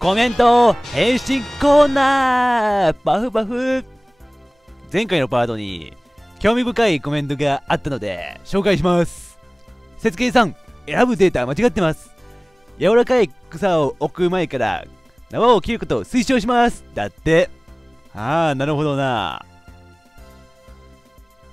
コメント返信コーナー。バフバフ。前回のパートに興味深いコメントがあったので紹介します。節計さん選ぶデータ間違ってます。柔らかい草を置く前から縄を切ることを推奨します。だって。ああなるほどな。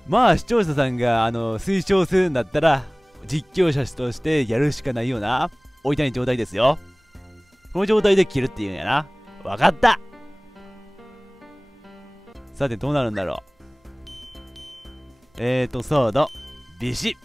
まあ視聴者さんがあの推奨するんだったら実況者としてやるしかないような置いたい状態ですよ。この状態で切るっていうんやな。わかった。さてどうなるんだろう。えーとそうだ。ビシ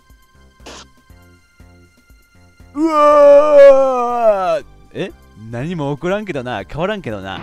うわー!え？何も起こらんけどな。変わらんけどな。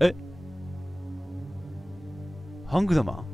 え？ハングドマン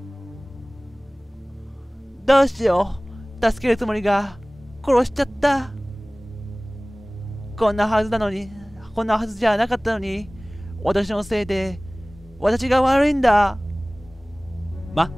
どうしよう。助けるつもりが殺しちゃった。こんなはずなのにこんなはずじゃなかったのに私のせいで私が悪いんだ。ま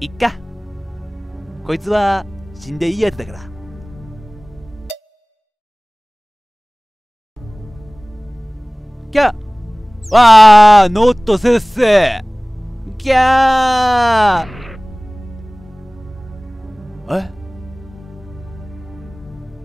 いっか。こいつは死んでいいやつだから。キャ。わあノット先生。キャー。え？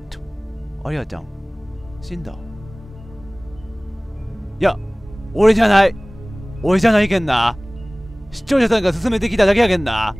ちょアリアちゃん。死んだ。いや俺じゃない。俺じゃないけんな。視聴者さんが勧めてきただけやけんな。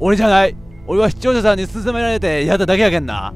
俺じゃない。俺は視聴者さんに勧められてやっただけやけんな。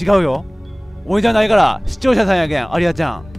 違うよ。俺じゃないから視聴者さんやけんアリアちゃん。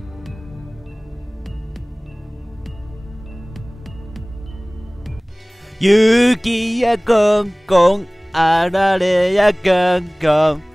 雪やコンコンあられやコンコン。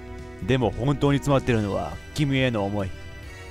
でも本当に詰まってるのは君への思い。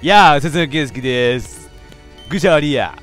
やあ節介好きです。ぐしゃりや。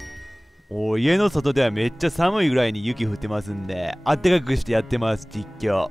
お家の外ではめっちゃ寒いぐらいに雪降ってますんであったかくしてやってます実況。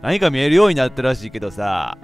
何か見えるようになったらしいけどさ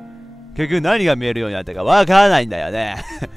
結局何が見えるようになったかわからないんだよね。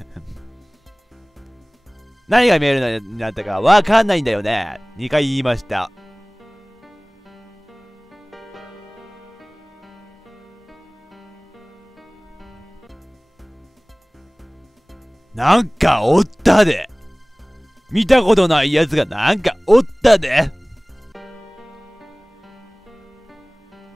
何が見えるようになったかわかんないんだよね。2回言いました。なんかおったで見たことないやつがなんかおったで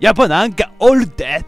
やっぱなんかおるで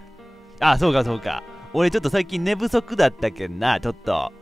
あ、そうかそうか。俺ちょっと最近寝不足だったけんな、ちょっと。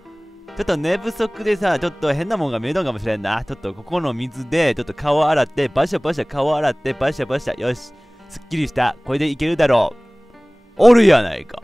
ちょっと寝不足でさ、ちょっと変なもんが見えたんかもしれんな。ちょっとここの水で、ちょっと顔洗って、バシャバシャ顔洗って、バシャバシャ。よし。すっきりした。これでいけるだろう。おるやないか。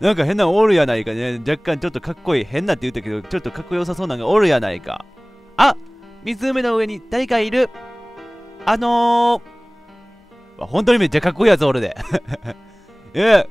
なんか変なおるやないかね。若干ちょっとかっこいい。変なって言ったけど、ちょっとかっこよさそうなのがおるやないか。あ湖の上に誰かいる。あのー、本当にめっちゃかっこいいやつおるで。え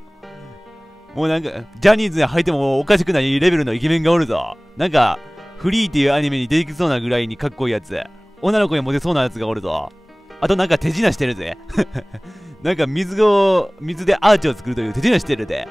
もうなんか、ジャニーズに入ってもおかしくないレベルのイケメンがおるぞ。なんか、フリーっていうアニメに出てきそうなぐらいにかっこいいやつ。女の子にモテそうなやつがおるぞ。あとなんか手品してるぜ。なんか水を、水でアーチを作るという手品してるで。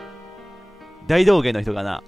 大道芸の人かな。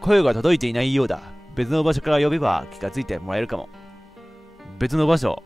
声が届いていないようだ。別の場所から呼べば気がついてもらえるかも。別の場所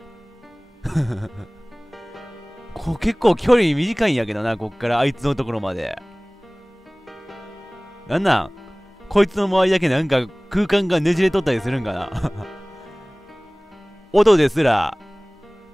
こ結構距離短いんやけどな、こっからあいつのところまで。なんなん？こいつの周りだけなんか空間がねじれとったりするんかな？音ですら、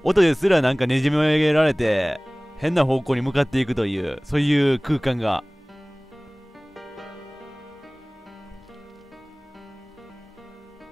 音ですらなんかねじ曲げられて、変な方向に向かっていくという、そういう空間が。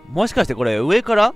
もしかしてこれ上から？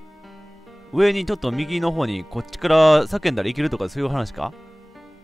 上にちょっと右の方にこっちから叫んだらいけるとかそういう話か？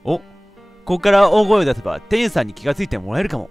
お？ここから大声を出せば店員さんに気がついてもらえるかも。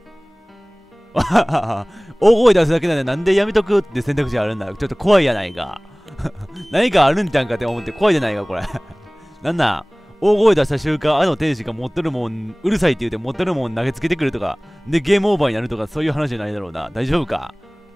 大声出すだけなんでなんでやめとくって選択肢あるんだちょっと怖いやないか。何かあるんちゃうんかって思って怖いじゃないかこれ。なんなん大声出した瞬間あの天使が持ってるもんうるさいって言うて持ってるもん投げつけてくるとかでゲームオーバーになるとかそういう話じゃないだろうな。大丈夫か？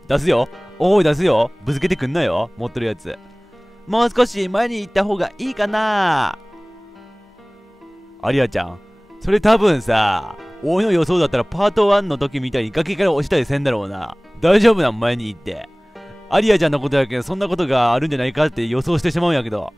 出すよ。大声出すよ。ぶつけてくんなよ。持ってるやつ。もう少し前に行った方がいいかな。アリアちゃん。それ多分さ俺の予想だったらパート1の時みたいに崖から落ちたりせんだろうな。大丈夫なん？前に行って。アリアちゃんのことやけどそんなことがあるんじゃないかって予想してしまうんやけど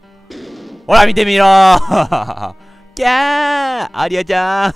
ほら見てみろ キャーアリアちゃん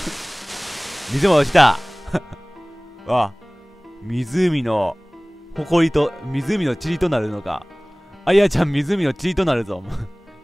水も落ちた あ、湖の埃と、湖の塵となるのか。アリアちゃん、湖の塵となるぞ。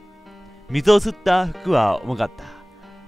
水を吸った服は重かった。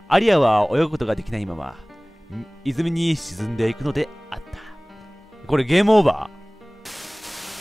アリアは泳ぐことができないまま、泉に沈んでいくのであった。これゲームオーバ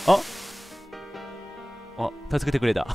ー？あ？あ、助けてくれた。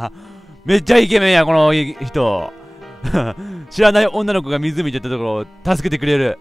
めっちゃイケメンや、この人。知らない女の子が湖に行ったところを助けてくれる。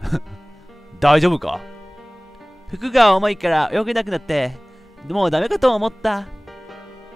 大丈夫か？服が重いから泳げなくなって、もうダメかと思った。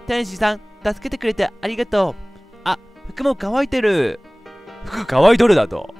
天使さん、助けてくれてありがとう。あ、服も乾いてる。服乾いとるだと？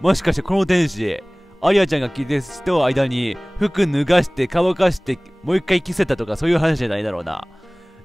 もしかしてこの天使、アリアちゃんが着てしと間に服脱がして乾かしてもう一回着せたとかそういう話じゃないだろうな。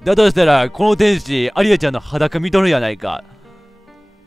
だとしたら、この天使、アリアちゃんの裸見とるやないか。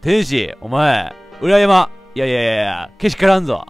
天使、お前、裏山。いやいやいやいや、けしからんぞ。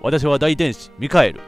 私は大天使、ミカエル。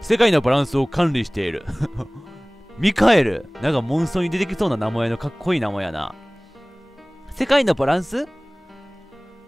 世界のバランスを管理している。ミカエルなんかモンストに出てきそうな名前のかっこいい名前やな。世界のバランス？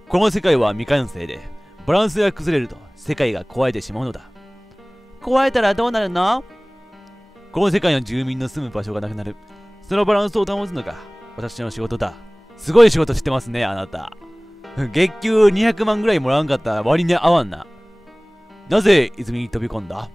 この世界は未完成で、バランスが崩れると世界が壊れてしまうのだ。壊れたらどうなるの？この世界の住民の住む場所がなくなる。そのバランスを保つのが私の仕事だ。すごい仕事してますね、あなた。月給200万ぐらいもらわんかったら割に合わんな。なぜ泉に飛び込んだ？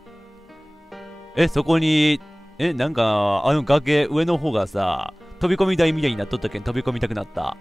え、そこに、え、なんか、あの崖、上の方がさ、飛び込み台みたいになっとったけん飛び込みたくなった。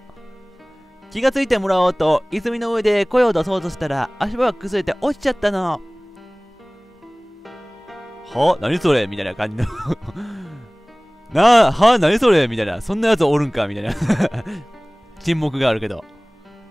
気がついてもらおうと、泉の上で声を出そうとしたら、足場が崩れて落ちちゃったの。は？何それ？みたいな感じの なあ、は？何それ？みたいな。そんなやつおるんか？みたいな 沈黙があるけど。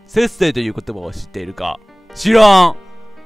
節制という言葉を知っているか？知らん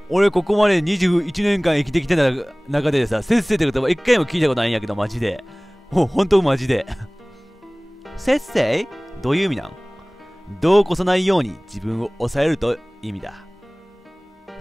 俺ここまで21年間生きてきてた中でさ、節制って言葉一回も聞いたことないんやけど、マジで。もう本当マジで。節制どういう意味なん？どうこさないように自分を抑えると意味だ。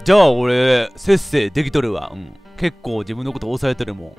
じゃあ俺、節制できとるわ。うん。結構自分のこと抑えてるも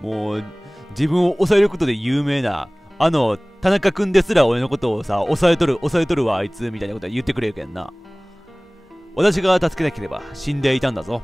ん。もう、自分を抑えることで有名な、あの、田中君ですら俺のことをさ、抑えとる、抑えとるわ、あいつ、みたいなことは言ってくれるけんな。私が助けなければ死んでいたんだぞ。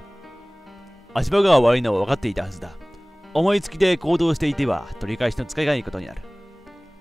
足場が悪いのは分かっていたはずだ。思いつきで行動していては取り返しの使いがないことになる。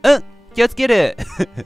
うん気をつける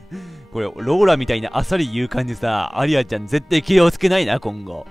これ、ローラみたいなあっさり言う感じさ、アリアちゃん絶対気をつけないな、今後。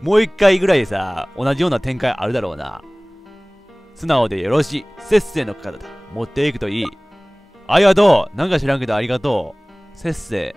もう一回ぐらいさ、同じような展開あるだろうな。素直でよろしい。節制の方だ。持っていくといい。ありがとうなんか知らんけどありがとう。節制。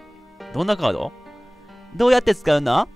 どんなカード？どうやって使うの？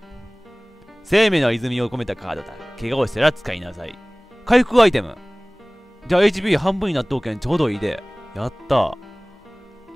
生命の泉を込めたカードだ。怪我をしたら使いなさい。回復アイテム。じゃあ HP 半分になっておけんちょうどいいで。やった。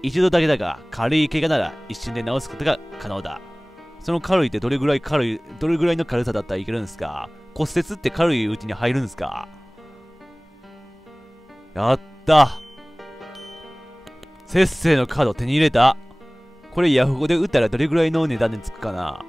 一度だけだが、軽い怪我なら一瞬で治すことが可能だ。その軽いってどれぐらい軽い、どれぐらいの軽さだったらいけるんですか？骨折って軽いうちに入るんですか？やった節制のカード手に入れたこれヤフオで売ったらどれぐらいの値段でつくかな？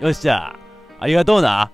よっしゃ。ありがとうな。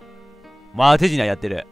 まあ、手品やってる。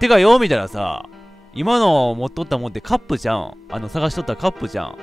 てかよ、見たらさ、今の持っとったもんってカップじゃん？あの、探しとったカップじゃん？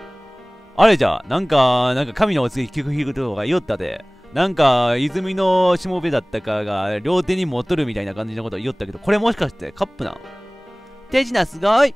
あれじゃ、なんか、なんか神のお告げ聞く聞くとか言おったで。なんか、泉のしもべだったかが、両手に持っとるみたいな感じのこと言おったけど、これもしかしてカップなん手品すごい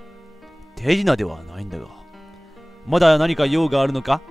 手品ではないんだが。まだ何か用があるのか？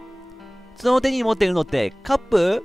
その手に持ってるのってカップ？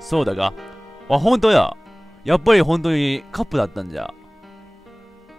そうだが。あ、本当や。やっぱり本当にカップだったんじゃ。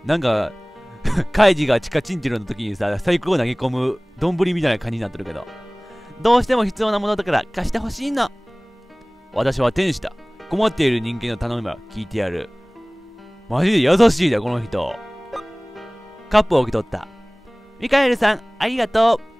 なんか、カイジが地下チンチロの時にさ、サイコを投げ込む丼みたいな感じになってるけど。どうしても必要なものだから貸してほしいの。私は天使だ。困っている人間の頼みは聞いてやる。マジで優しいだ、この人。カップを受け取った。ミカエルさん、ありがとう。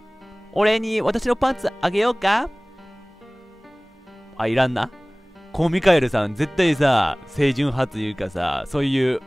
お礼に私のパンツあげようかあ、いらんな。コミカエルさん、絶対さ、清純派というかさ、そういう、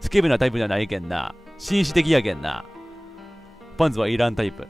スケベなタイプじゃないけんな。紳士的やけんな。パンツはいらんタイプ。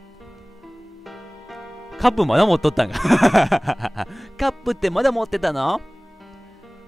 カップまだ持っとったんか カップってまだ持ってたの？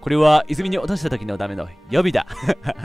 これは泉に落とした時のための予備だ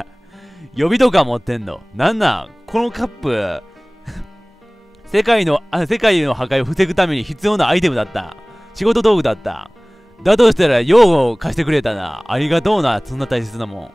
予備とか持ってんのなんなん？このカップ世界の、あ世界の破壊を防ぐために必要なアイテムだった。仕事道具だった。だとしたら、用を貸してくれたな。ありがとうな、そんな大切なもん。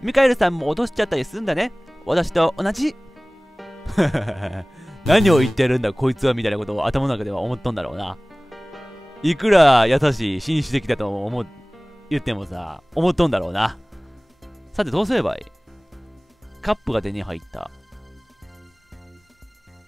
ミカエルさんも落としちゃったりするんだね。私と同じ。何を言ってるんだ、こいつは、みたいなことを頭の中では思っとんだろうな。いくら優しい、紳士的だと思う、言ってもさ、思っとんだろうな。さて、どうすればいい？カップが手に入った。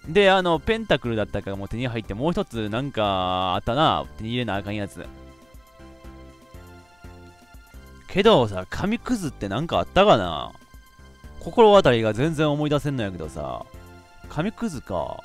で、あの、ペンタクルだったかも手に入って、もう一つなんかあったな。手に入れなあかんやつ。けどさ、紙くずってなんかあったかな？心当たりが全然思い出せんのやけどさ。紙くずか。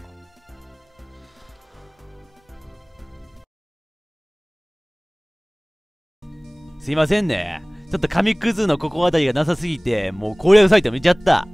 すいませんね。ちょっと紙くずの心当たりがなさすぎて、もう攻略サイト見ちゃった。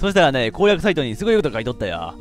そしたらね、攻略サイトにすごいこと書いとったよ。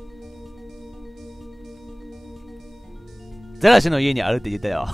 ザラシの家にあるって言ったよ。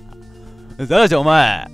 ザラシお前。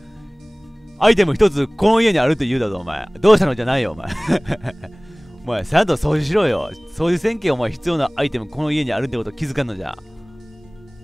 アイテム一つこの家にあるって言うだぞお前。どうしたのじゃないよお前。お前、ちゃんと掃除しろよ。掃除せんけんお前必要なアイテムこの家にあるってこと気づかんのじゃ。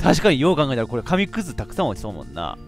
確かによう考えたらこれ紙くずたくさん落ちそうもんな。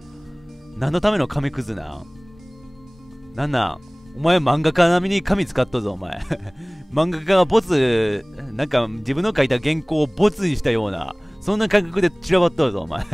何のための紙くずなん？なんなん？お前漫画家並みに紙使っとぞお前。漫画家がボツ、なんか自分の書いた原稿をボツにしたような、そんな感覚で散らばっとるぞお前。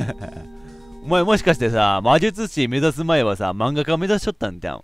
お前もしかしてさ、魔術師目指す前はさ、漫画家目指しとったんじゃん。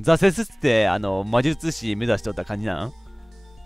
挫折して、あの、魔術師目指しとった感じなん？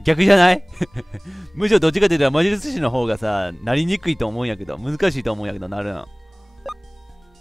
逆じゃない？むしろどっちかというと魔術師の方がさ、なりにくいと思うんやけど、難しいと思うんやけど、なるん。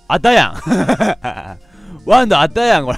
あったやん ワンドあったやん、これ。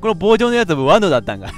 この棒状のやつもワンドだったんか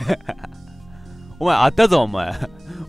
お前あったぞ、お前。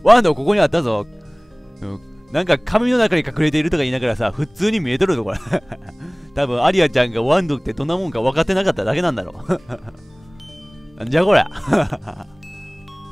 ワンドここにあったぞ。なんか髪の中に隠れているとか言いながらさ、普通に見えとるぞ、これ。多分、アリアちゃんがワンドってどんなもんか分かってなかっただけなんだろう。な んじゃこりゃ。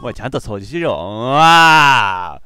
お前ちゃんと掃除しろ。うわ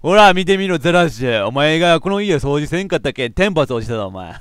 ほら、見てみろ、ザラッシュ。お前がこの家掃除せんかったっけ？天罰落ちたぞ、お前。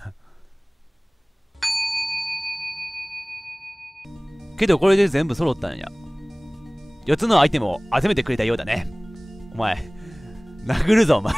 けどこれで全部揃ったんや。4つのアイテムを集めてくれたようだね。お前、殴るぞ、お前。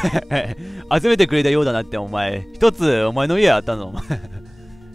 集めてくれたようだなって、お前。一つ、お前の家あったぞ、お前。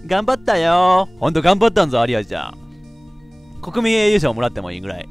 頑張ったよほんと頑張ったんぞ、アリアちゃん。国民栄誉賞もらってもいいぐらい。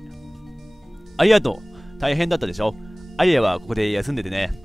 ありがとう。大変だったでしょ？アリアはここで休んでてね。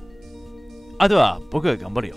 あとは、僕が頑張るよ。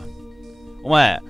お前、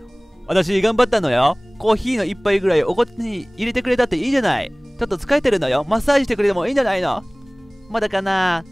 私頑張ったのよ。コーヒーの一杯ぐらいおごに入れてくれたっていいじゃない。ちょっと疲れてるのよ。マッサージしてくれてもいいんじゃないの？まだかな？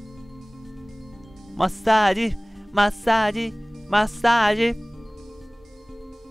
マッサージ、マッサージ、マッサージ？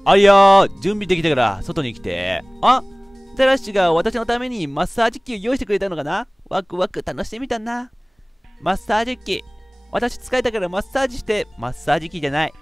あいや、準備できたから外に来て。あ？ザラッシュが私のためにマッサージ機を用意してくれたのかな？ワクワク楽しみたな。マッサージ機。私疲れたからマッサージして、マッサージ機じゃない。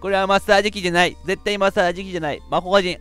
これはマッサージ機じゃない。絶対マッサージ機じゃない。魔法陣。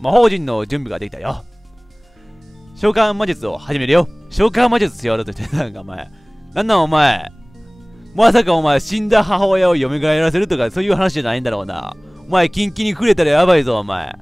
魔法陣の準備ができたよ。召喚魔術を始めるよ。召喚魔術しようとしてたんか、お前。なんなんお前。まさかお前、死んだ母親を蘇らせるとかそういう話じゃないんだろうな。お前、キンキンに触れたらやばいぞ、お前。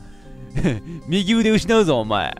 右腕失うぞ、お前。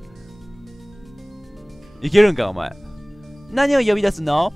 いけるんか、お前。何を呼び出すの？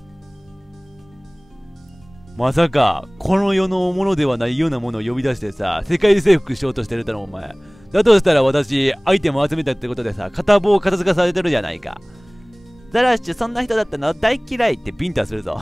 まさか、この世のものではないようなものを呼び出してさ、世界征服しようとしてるだろ、お前。だとしたら私、アイテムを集めたってことでさ、片棒を片付かされてるじゃないか。ザラッシュ、そんな人だったの？大嫌いってビンタするぞ。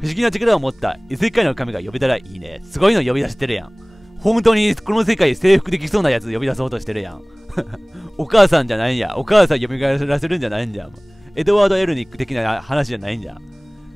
不思議な力を持った異世界の神が呼べたらいいね。すごいの呼び出してるやん。本当にこの世界征服できそうなやつ呼び出そうとしてるやん。お母さんじゃないんや。お母さん呼びらせるんじゃないんじゃ。エドワード・エルニック的な話じゃないんじゃ。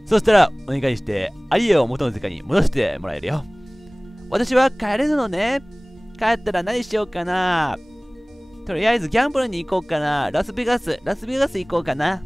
そしたら、お願いして、アリエを元の世界に戻してもらえるよ。私は帰れるのね。帰ったら何しようかな。とりあえずギャンブルに行こうかな。ラスベガス、ラスベガス行こうかな。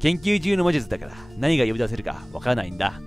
研究中の魔術だから何が呼び出せるかわからないんだ。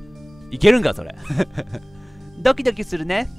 いけるんか、それ。ドキドキするね。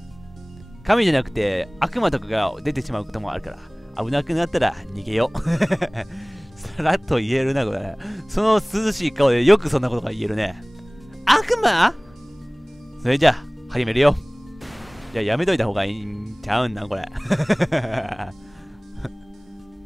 神じゃなくて悪魔とかが出てしまうこともあるから危なくなったら逃げよう。さらっと言えるな、これ。その涼しい顔でよくそんなことが言えるね。悪魔？それじゃあ、始めるよ。いや、やめといた方がいいんちゃうんな、これ。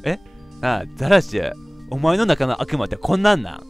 え？ああ、ザラシュ。お前の中の悪魔ってこんなんなん？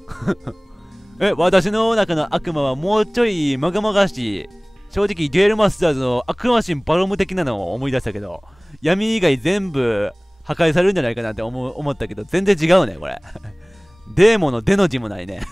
え、私の中の悪魔はもうちょいまがまがしい。正直、デュエルマスターズの悪魔神バロム的なのを思い出したけど、闇以外全部破壊されるんじゃないかなって思思ったけど、全然違うね、これ。デーモンのデの字もないね。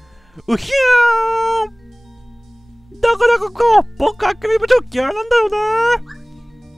うひゃーだからここ僕は首部長嫌いなんだよね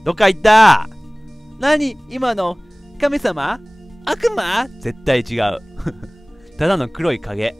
どっか行った何今の神様？悪魔？絶対違う。ただの黒い影。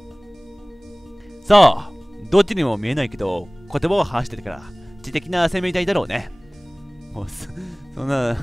さあ、どっちにも見えないけど、言葉を話してるから、知的な生命体だろうね。もうそんな、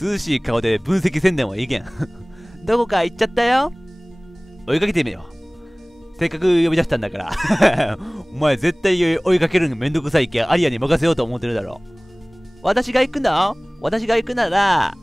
涼しい顔で分析せんでもいいけん。どこか行っちゃったよ。追いかけてみよう。せっかく呼び出したんだから お前絶対追いかけるのめんどくさいけん、アリアに任せようと思ってるだろ。私が行くの？私が行くなら、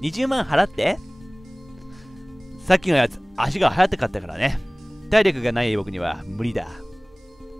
20万払ってさっきのやつ、足が速かったからね。体力がない僕には無理だ。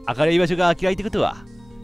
明るい場所が嫌いってことは、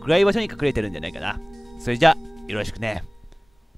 暗い場所に隠れてるんじゃないかな。それじゃ、よろしくね。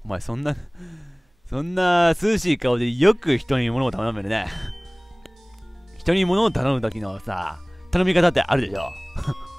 お前そんな、そんな涼しい顔でよく人に物を頼めるね。人に物を頼む時のさ、頼み方ってあるでしょ。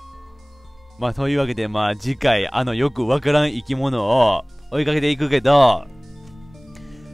まあそういうわけで、まあ次回、あのよくわからん生き物を追いかけていくけど、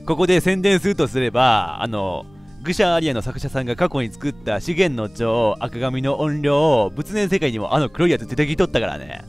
ここで宣伝するとすれば、あの、グシャアリアの作者さんが過去に作った資源の蝶、赤髪の音量、仏念世界にもあの黒いやつ出てきとったからね。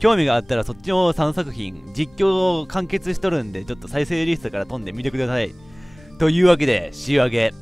興味があったらそっちの3作品、実況を完結しとるんで、ちょっと再生リストから飛んでみてください。というわけで、仕上げ。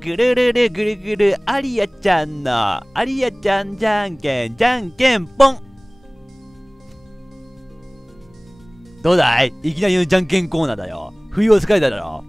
ぐるるるぐるぐるアリアちゃんのアリアちゃんじゃんけんじゃんけんぽんどうだい？いきなりのじゃんけんコーナーだよ。不要使いだろ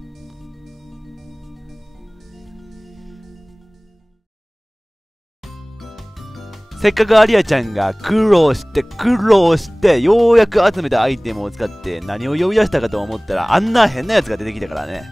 せっかくアリアちゃんが苦労して苦労してようやく集めたアイテムを使って何を呼び出したかと思ったらあんな変なやつが出てきたからね。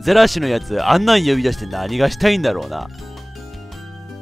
ゼラシのやつあんなん呼び出して何がしたいんだろうな。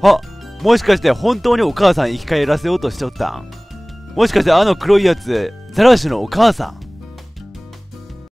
あもしかして本当にお母さん生き返らせようとしちゃったん？もしかしてあの黒いやつゼラシのお母さん？